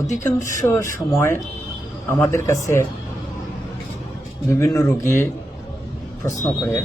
অধিকাংশ সময় আমাদের কাছে বিভিন্ন রোগী প্রশ্ন করে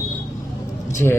যে,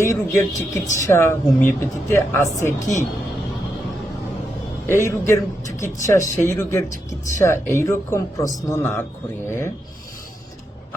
এই রোগের চিকিৎসা হোমিওপ্যাথিতে আছে কি? এই রোগের চিকিৎসা, সেই রোগের চিকিৎসা এইরকম প্রশ্ন না করে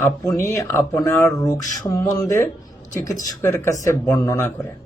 আপনি আপনার রোগ সম্বন্ধে চিকিৎসকের কাছে বর্ণনা করেন।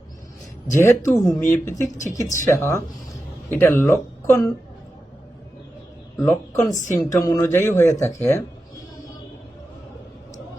যেহেতু হোমিওপ্যাথিক চিকিৎসা এটা লক্ষণ লক্ষণ সিমটম অনুযায়ী হয়ে থাকে।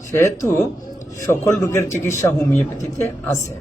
সেহেতু সকল রোগের চিকিৎসা হোমিওপ্যাথিতে আছে।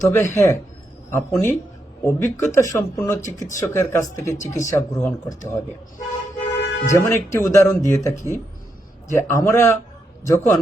তবে হ্যাঁ আপনি অভিজ্ঞতা সম্পন্ন চিকিৎসকের কাছ থেকে চিকিৎসা গ্রহণ করতে হবে। যেমন একটি উদাহরণ দিয়ে থাকি, যে আমরা যখন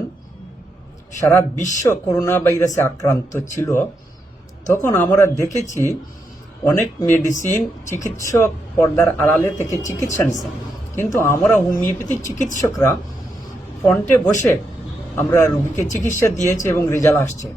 সারা বিশ্ব করোনা ভাইরাসে আক্রান্ত ছিল, তখন আমরা দেখেছি অনেক মেডিসিন চিকিৎসক পর্দার আড়ালে থেকে চিকিৎসা নিছে। কিন্তু আমরা হোমিওপ্যাথি চিকিৎসকরা ফ্রন্টে বসে আমরা রুগীকে চিকিৎসা দিয়েছি এবং রেজাল্ট আসছে।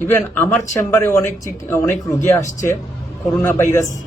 ইভেন আমার চেম্বারে অনেক অনেক রুগী আসছে করোনা ভাইরাস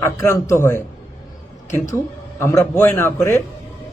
আক্রান্ত হয়ে। কিন্তু আমরা বয় না করে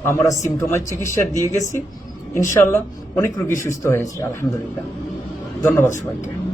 আমরা সিমটোমের চিকিৎসা দিয়ে গেছি। ইনশাল্লাহ অনেক রুগী সুস্থ হয়েছে, আলহামদুলিল্লাহ। ধন্যবাদ সবাইকে।